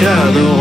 shadow